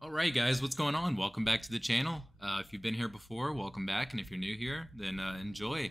Alright guys, what's going on? Welcome back to the channel. Uh, if you've been here before, welcome back, and if you're new here, then uh, enjoy.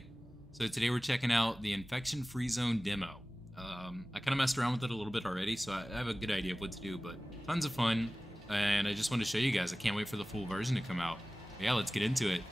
So today we're checking out the Infection Free Zone demo. Um, I kind of messed around with it a little bit already, so I have a good idea of what to do, but tons of fun, and I just wanted to show you guys. I can't wait for the full version to come out. But yeah, let's get into it.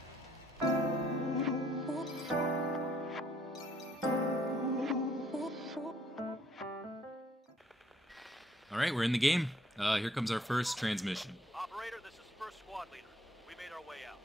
Alright, we're in the game. Uh, here comes our first transmission. Operator, this is first squad leader. We made our way out.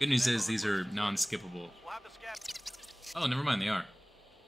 Good news is these are non-skippable. We'll have the scav. Oh, never mind, they are.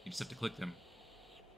You just have to click them.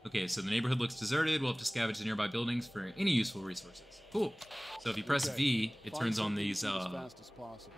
Okay, so the neighborhood looks deserted. We'll have to scavenge the nearby buildings for any useful resources. Cool. So if you press Okay. V, it Find turns on these uh, fast as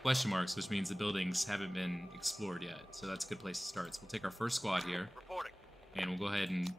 question marks, which means the buildings haven't been explored yet. So that's a good place to start. So we'll take our first squad here, Reporting. and we'll go ahead and...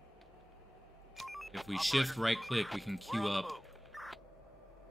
If we shift right-click, we can We're queue up move.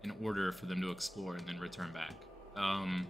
In order for them to explore and then return back. Um,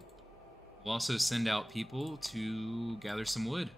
we'll also send out people to gather some wood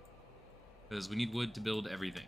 because we need wood to build everything.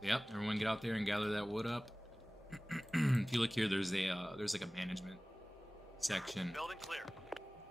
So yep, everyone get out there and gather that wood up. if you look here, there's a uh, there's like a management section. Building clear.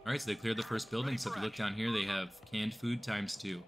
All right, so they cleared the first building. So if you look down here, they have canned food times two,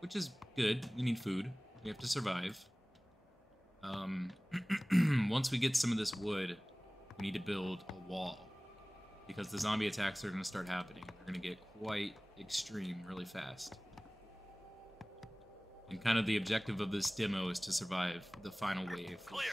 which is good. We need food. We have to survive. Um, once we get some of this wood, we need to build a wall because the zombie attacks are going to start happening. They're going to get quite extreme really fast. And kind of the objective of this demo is to survive the final wave. Clear.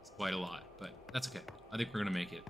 It's quite a lot, but that's okay. I think we're going to make it.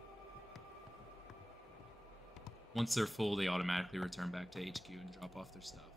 Once they're full, they automatically return back to HQ and drop off their stuff.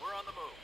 We're on the move.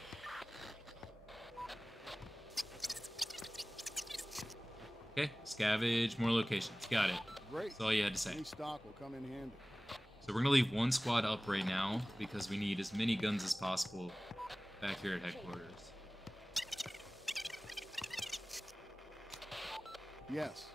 Okay, scavenge, more locations. Got it. Great. That's all you had to say. Any stock will come in handy. So we're gonna leave one squad up right now because we need as many guns as possible back here at headquarters. Yes,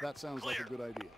that sounds like a good idea.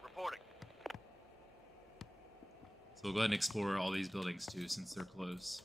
Reporting. So we'll go ahead and explore all these buildings too, since they're close.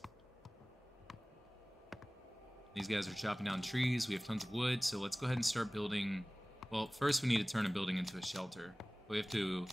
These guys are chopping down trees. We have tons of wood, so let's go ahead and start building. Well, first we need to turn a building into a shelter. We have to.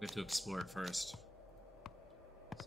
We have to explore it first.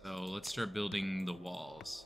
So let's start building the walls.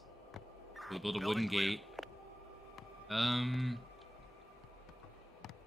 We'll build a wooden clear. gate. Um.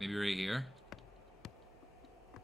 Maybe right here.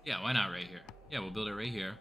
Yeah, why not right here? Yeah, we'll build it right here.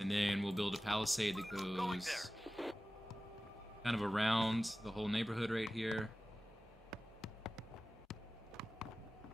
And then we'll build a palisade that goes kind of around the whole neighborhood right here.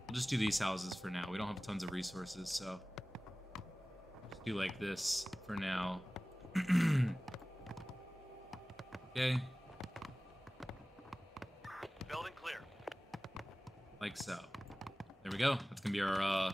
We'll just do these houses for now. We don't have tons of resources, so just do like this for now. okay, Building clear. like so. There we go. That's gonna be our uh,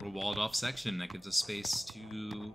little walled off section that gives us space to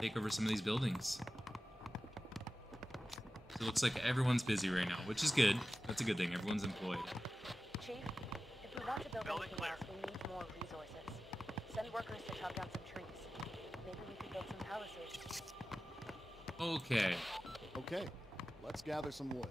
take over some of these buildings. So it looks like everyone's busy right now, which is good. That's a good thing. Everyone's employed. Chief, if we want to build Building anything clear. else, we need more resources. Send workers to chop down some trees. Maybe we could build some palisades. Okay. Okay, let's gather some wood.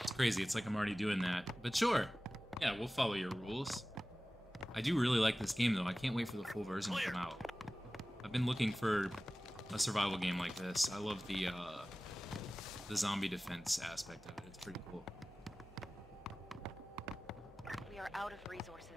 It's crazy. It's like I'm already doing that. But sure. Yeah, we'll follow your rules. I do really like this game, though. I can't wait for the full version to come out. I've been looking for a survival game like this. I love the, uh, the zombie defense aspect of it. It's pretty cool. We are out of resources.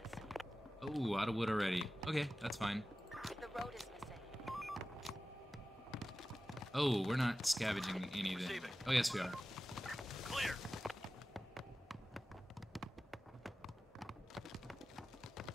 Oh, out of wood already. Okay, that's fine. The road is missing. Oh, we're not scavenging anything. Receiving. Oh, yes, we are. Clear.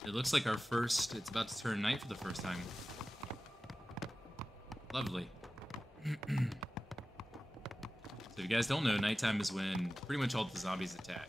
It looks like our first... It's about to turn night for the first time. Lovely. you guys don't know, nighttime is when pretty much all the zombies attack.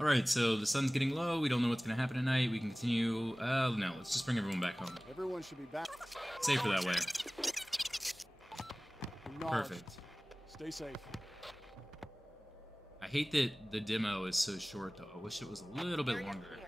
Alright, so the sun's getting low. We don't know what's going to happen tonight. We can continue... Uh, no, let's just bring everyone back home. Everyone should be back. Safer that way. Perfect. Stay safe. I hate that the demo is so short, though. I wish it was a little bit longer.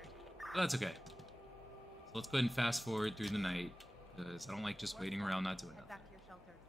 But that's okay. So let's go ahead and fast forward through the night, because I don't like just waiting around not doing nothing. Back to your shelters.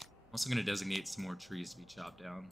I'm also going to designate some more trees to be chopped down.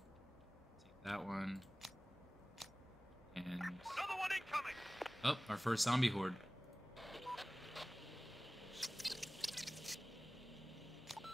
Take that one. And Another one incoming. oh, our first zombie horde.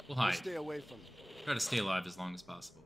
We'll We'll hide. stay away from them. Try to stay alive as long as possible.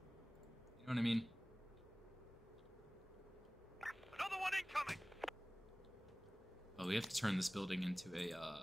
You know what I mean? Another one incoming. Oh, we have to turn this building into a uh,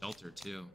shelter too.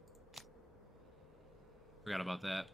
Forgot about that.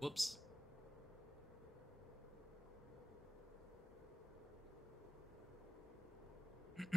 Whoops.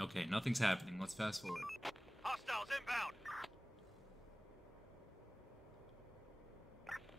okay, nothing's happening. Let's fast forward. Hostiles inbound.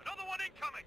Another one incoming.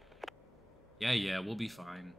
Yeah, yeah, we'll be fine.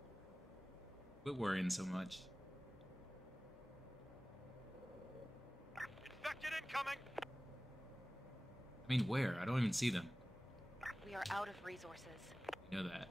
Quit worrying so much. Infected incoming. I mean, where? I don't even see them. We are out of resources. You know that.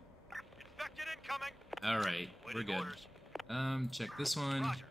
Infected incoming. Alright, we're good. orders. Um, check this one. Roger.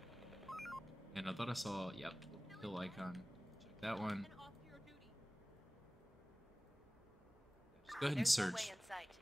And I thought I saw, yep, kill icon. Check that one. Just go ahead and There's no search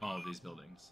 all of these buildings.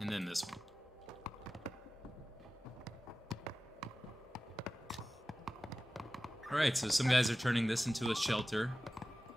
And then this one. Alright, so some guys are turning this into a shelter.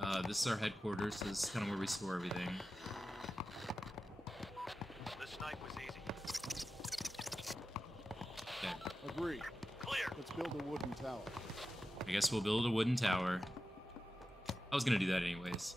Uh, this is our headquarters. This is kind of where we store everything. This night was easy. Okay. Agreed. Clear. Let's build a wooden tower. I guess we'll build a wooden tower. I was gonna do that anyways.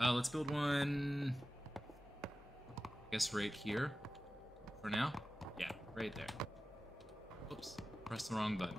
Uh, let's build one. I guess right here. For now. Yeah, right there. Oops, pressed the wrong button.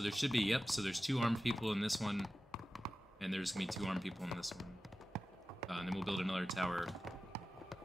So there should be, yep, so there's two armed people in this one, and there's gonna be two armed people in this one. Uh, and then we'll build another tower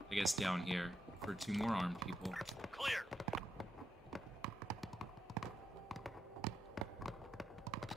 I guess down here for two more armed people. Clear.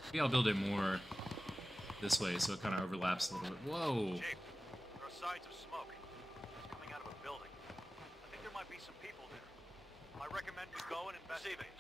Maybe I'll build it more this way so it kind of overlaps a little bit. Whoa! Chief, there are signs of smoke. It's coming out of a building. I think there might be some people there. I recommend we go and investigate.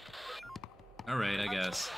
Alright, I guess.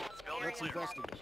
Let's investigate.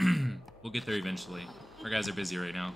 we'll get there eventually. Our guys are busy right now.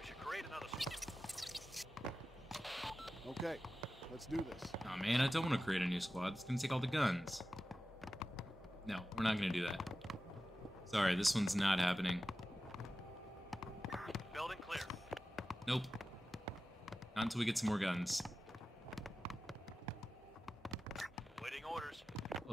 We should create another. squad. Okay, let's do this. Oh man, I don't want to create a new squad. It's gonna take all the guns. No, we're not gonna do that. Sorry, this one's not happening. Building clear. Nope. Not until we get some more guns. Waiting orders.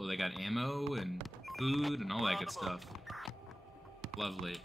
They got ammo and food and all that good stuff. Lovely. These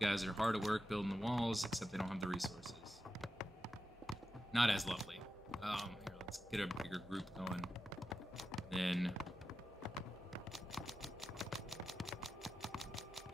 guys are hard at work building the walls, except they don't have the resources. Not as lovely. Um, here, let's get a bigger group going. Then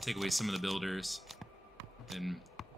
take away some of the builders and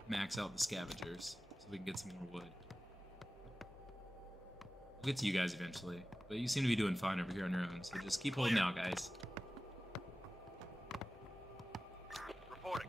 max out the scavengers so we can get some more wood. We'll get to you guys eventually, but you seem to be doing fine over here on your own, so just keep holding out, guys. Reporting.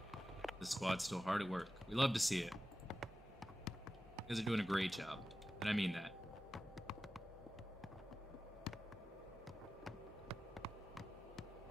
The squad's still hard at work. We love to see it. You guys are doing a great job, and I mean that.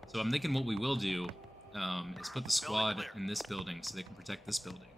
So I'm thinking what we will do um, is put the squad in this building so they can protect this building.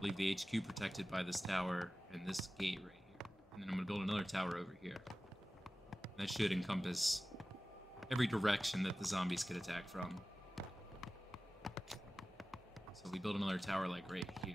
Leave the HQ protected by this tower and this gate right here. And then I'm going to build another tower over here. That should encompass every direction that the zombies could attack from. So we build another tower like right here.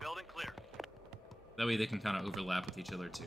Building clear. That way they can kind of overlap with each other too.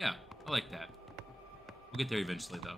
Yeah, I like that. We'll get there eventually though.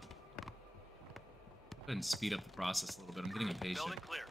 Go ahead and speed up the process a little bit. I'm getting impatient. Building clear.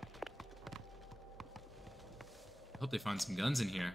I hope they find some guns in here.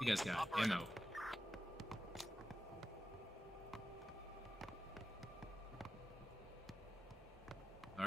You guys got Operator. ammo.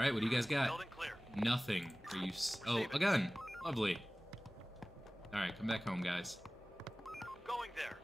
Alright, what do you guys got? Building clear. Nothing. Are you... S oh, Receive a gun! Lovely. Alright, come back home, guys. Going there.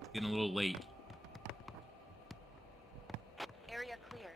It's getting a little late. Area cleared.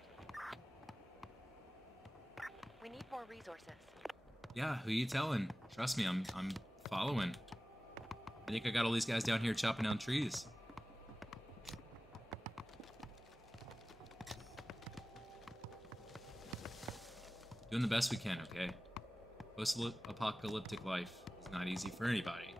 We need more resources. Yeah, who you telling? Trust me, I'm I'm following. I think I got all these guys down here chopping down trees. Doing the best we can, okay? Post-apocalyptic life is not easy for anybody.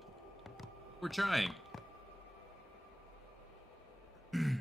We're trying. Alright,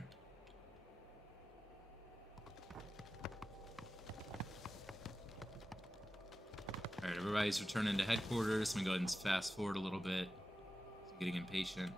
everybody's returning to headquarters. I'm gonna go ahead and fast forward a little bit. I'm getting impatient.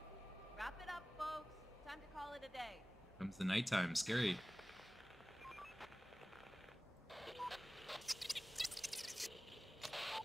Wrap it up, folks. Time to call it a day. Comes the nighttime. Scary.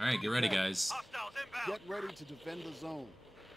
Alright, get ready, guys. Get ready to defend the zone.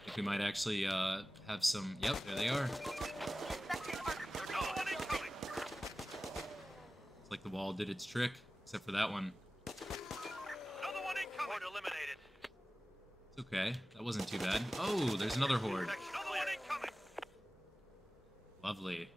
I think we might actually uh, have some. Yep, there they are. There's no one incoming. It's like the wall did its trick, except for that one. Another one incoming. Eliminated. It's okay. That wasn't too bad. Oh, there's another horde. Another one incoming. Lovely.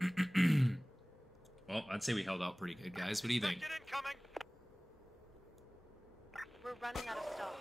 well, I'd say we held out pretty good, guys. What do you think? Get incoming. We're running out of stock.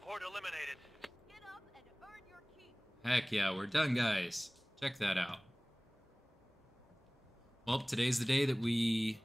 Horde eliminated. Get up and earn your keep. Heck yeah, we're done, guys. Check that out. Well, today's the day that we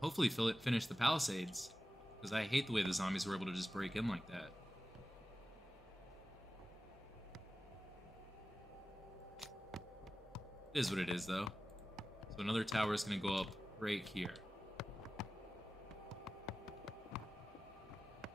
hopefully fill it, finish the Palisades. Because I hate the way the zombies were able to just break in like that. It is what it is, though. So another tower is going to go up right here.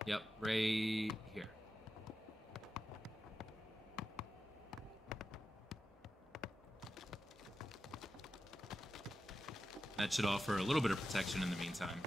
Yep, right here. That should offer a little bit of protection in the meantime.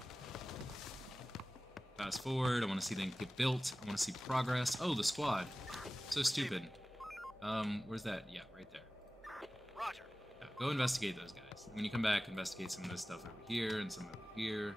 Fast forward, I want to see things get built. I want to see progress. Oh, the squad. So stupid. Um, where's that? Yeah, right there. Roger. Yeah, go investigate those guys. When you come back, investigate some of this stuff over here and some over here.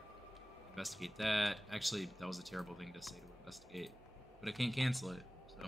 Investigate that. Actually, that was a terrible thing to say to investigate. But I can't cancel it, so...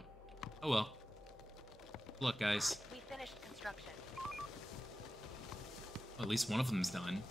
Oh well. Good luck, guys. We finished construction. Well, at least one of them's done.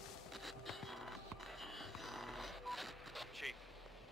Chief.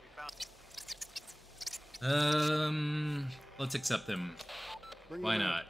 We found. Um, let's accept them. Bring Why them in. not?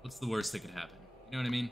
What's the worst that could happen? You know what I mean?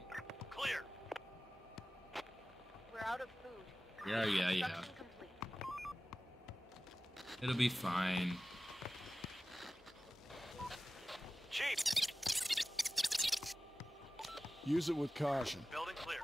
Clear. We're out of food. Yeah, yeah, yeah. It'll be fine. Chief. Use it with caution. Building clear.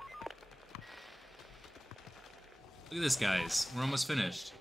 Look at this, guys. We're almost finished.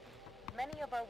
Many of our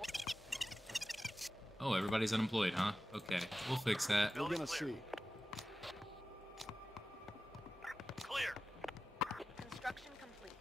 Oh, everybody's unemployed, huh? Okay, we'll fix that. We're gonna clear. see. Clear. construction complete.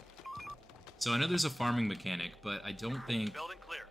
So I know there's a farming mechanic, but I don't think Building clear.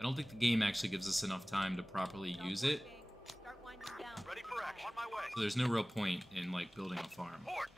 I don't think the game actually gives us enough time to properly use it. Start down. Ready for action. On my way. So there's no real point in like building a farm, Horde.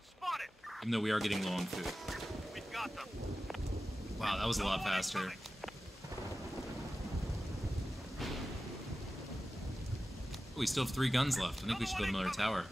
Even though we are getting low on food. We've got them. Wow, that was a lot faster. Oh, we still have three guns left. I think we should build another tower.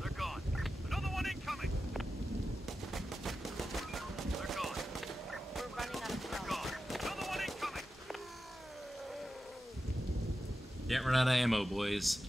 They're gone. Another one incoming. They're gone. We're running out of They're stock. gone. Another one incoming. Can't run out of ammo, boys.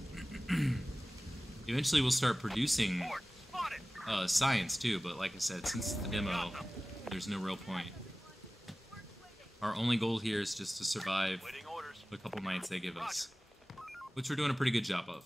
Eventually, we'll start producing uh, science too, but like I said, since the demo, there's no real point. Our only goal here is just to survive the couple nights they give us, which we're doing a pretty good job of.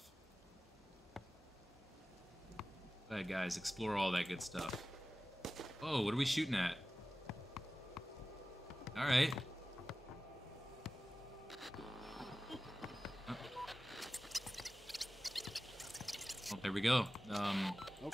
Alright, guys, explore all that good stuff. Oh, what are we shooting at? Alright. There we go. Um, Nope.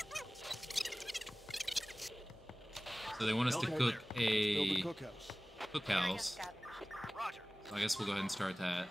so they want us to cook Build a a cookhouse. cookhouse. So I guess we'll go ahead and start that.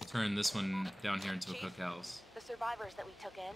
We'll turn this one down here into a cookhouse. The survivors that we took in,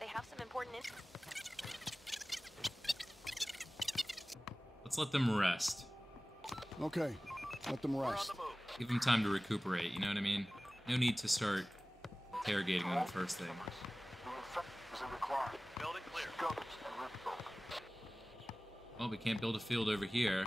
they have some important in- Let's let them rest. Okay. Let them rest. the. Give them time to recuperate, you know what I mean? No need to start interrogating them first thing. Building clear. Well, we can't build a field over here.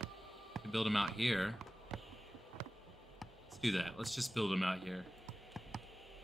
We can build them out here. Let's do that. Let's just build them out here.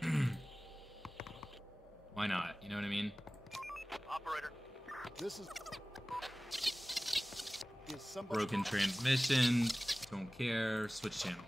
Why not? You know what I mean? Operator, This is. Is somebody. Broken transmission. Don't care. Switch channel.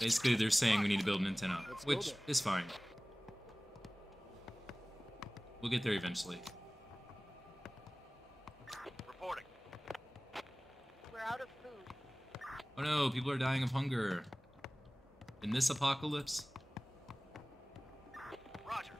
Basically, they're saying we need to build an antenna, Let's which is fine. We'll get there eventually. reporting. We're out of food. Oh no, people are dying of hunger. In this apocalypse? Roger.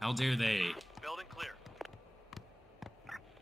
How dare they? Building clear.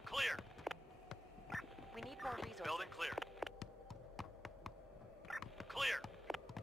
Clear. We need more resources. Building clear. Clear.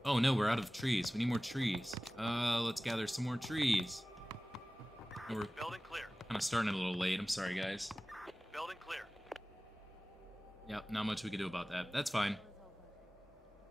Oh no, we're out of trees. We need more trees. Uh, let's gather some more trees. No, we're Building clear. kind of starting a little late. I'm sorry, guys. Building clear. Yep, not much we can do about that. That's fine.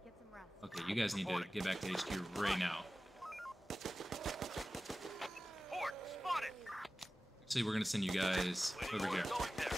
Get some rest. Okay, you guys need to get back to HQ right now. Port spotted. Actually, we're gonna send you guys Waiting over here. going there.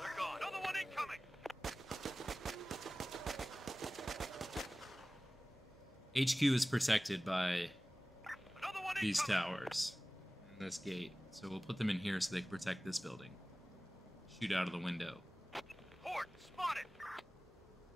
They're gone. Another one incoming. HQ is protected by these towers and this gate. So we'll put them in here so they can protect this building. Shoot out of the window. Port spotted.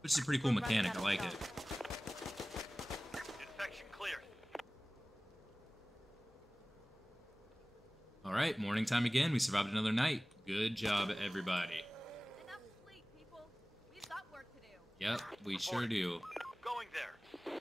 Which is a pretty cool mechanic. I like it. Infection cleared. Alright, morning time again. We survived another night. Good job, everybody. Enough sleep, people. We've got work to do. Yep, we sure do. Going there.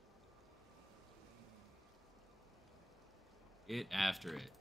Get after it.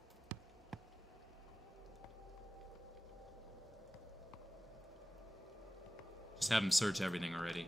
Have them search everything already.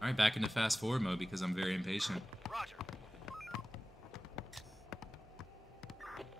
Alright, back into fast forward mode because I'm very impatient. Roger.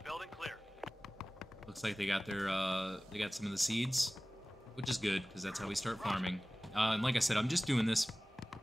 Building clear. Looks like they got their, uh, they got some of the seeds, which is good because that's how we start farming. Uh, and like I said, I'm just doing this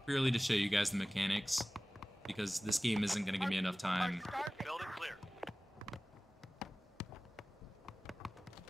purely to show you guys the mechanics because this game isn't going to give me enough time. Building clear.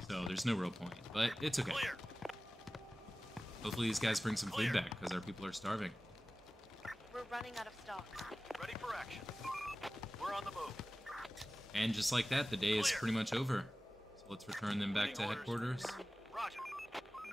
So there's no real point, but it's okay. Clear. Hopefully these guys bring some food Clear. back because our people are starving. We're running out of stock. Ready for action. We're on the move. And just like that, the day is pretty much over. So let's return them back to orders. headquarters, Roger.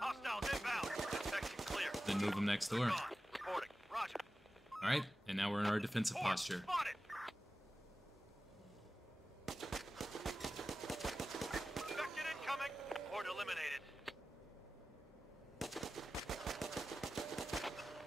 Hostiles inbound. Infection clear. then move them next door. gone. Reporting. Roger. Alright, and now we're in our defensive posture. spotted. Infected incoming. Port eliminated.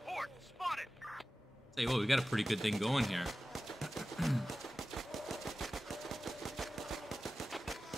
Port spotted. Say, whoa, we got a pretty good thing going here.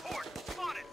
Port spotted.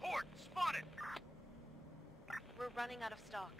Port spotted. We're running out of stock.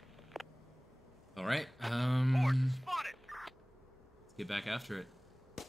Alright, Port um, spotted. let's get back after it.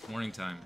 Morning time.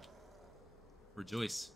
Rejoice.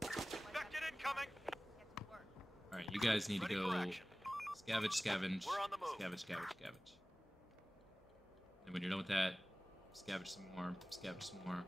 Infected incoming. Get to work. Alright, you guys need to go for action. Scavenge, scavenge, We're on the move. scavenge, scavenge, scavenge. And when you're done with that, scavenge some more, scavenge some more.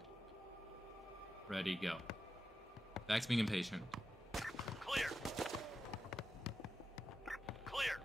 Ready, go. Back to being impatient. Clear. Clear.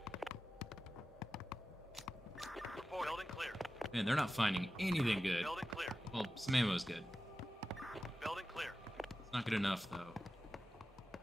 Report. Building clear. Man, they're not finding anything good. Building clear. Well, some ammo's good. Building clear. It's not good enough, though.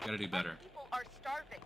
Gotta do better. Our people are starving.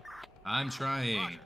I'm trying. Roger.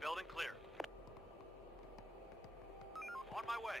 Building clear. On my way.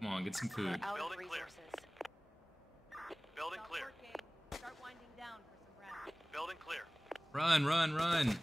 Come on, get some food. out of Building clear. Building Stop clear. working. Start winding down for some rest. Building clear. Run, run, run!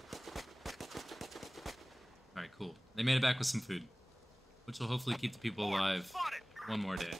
Alright, cool. They made it back with some food. Which will hopefully keep the people alive one more day.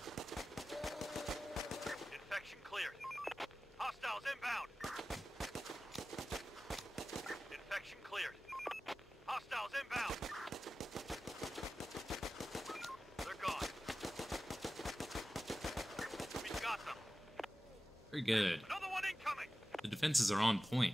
defenses are on point.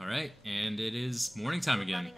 All right, and it is morning time again.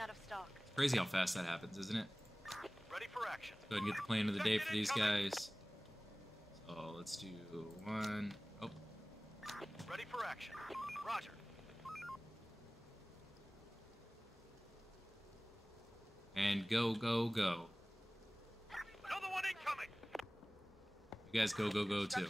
Crazy how fast that happens, isn't it? Ready for action. Go ahead and get the plan of the day for these guys. So let's do one. Oh. Ready for action. Roger. And go, go, go. You guys go, go, go too.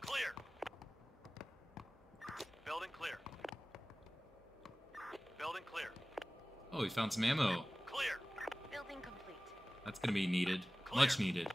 Clear. Building clear. Building clear. Oh, we found some ammo. Clear. Building complete. That's gonna be needed. Clear. Much needed.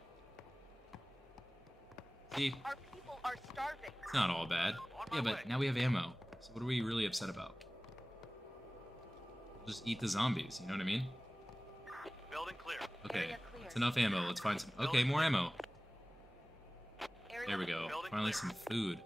See, Our people are starving. it's not all bad. Yeah, but way. now we have ammo. So what are we really upset about? Just eat the zombies, you know what I mean? Building clear. Okay, Area clear. that's enough ammo. Let's find some. Okay, more ammo. Area There we go. Building Finally clear. some food.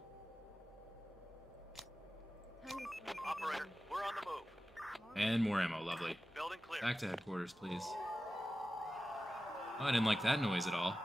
Operator, we're on the move. And more ammo. Lovely. Building clear. Back to headquarters, please. Oh, I didn't like that noise at all.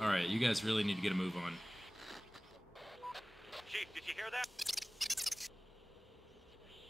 Alright, you guys really need to get a move on. Chief, did you hear that?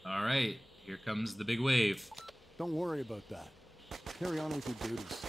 Alright, here comes the big wave. Don't worry about that. Carry on with your duties.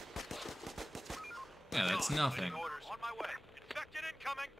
Yeah, that's nothing. waiting Orders. On my way. Infected incoming.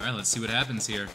Alright, let's see what happens here.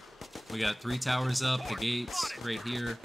We got three towers up, the gates right here,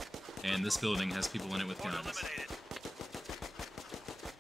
and this building has people in it with guns.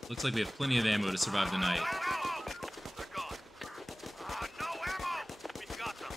Looks like we have plenty of ammo to survive the night. No ammo! They're gone. No ammo! We've got them.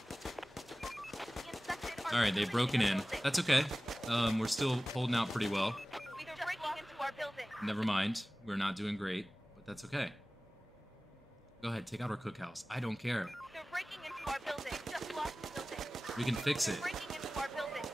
The infected are Alright, they've broken in. That's okay. Um, we're still holding out pretty well. They're breaking into our building. Never mind. We're not doing great, but that's okay. Go ahead, take out our cookhouse. I don't care. They're breaking into our building. Just lost the building. We can fix They're it. breaking into our building.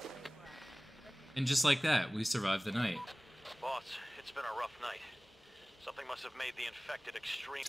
And just like that, we survived the night. Boss, it's been a rough night. Something must have made the infected extreme.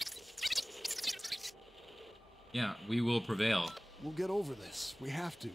Yeah, we will prevail. We'll get over this. We have to.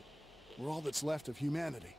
We're all that's left of humanity.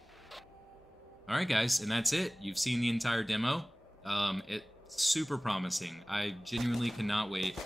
Alright, guys, and that's it. You've seen the entire demo. Um, it's super promising. I genuinely cannot wait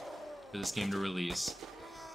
for this game to release.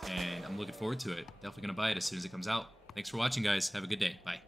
And I'm looking forward to it. Definitely gonna buy it as soon as it comes out. Thanks for watching, guys. Have a good day. Bye.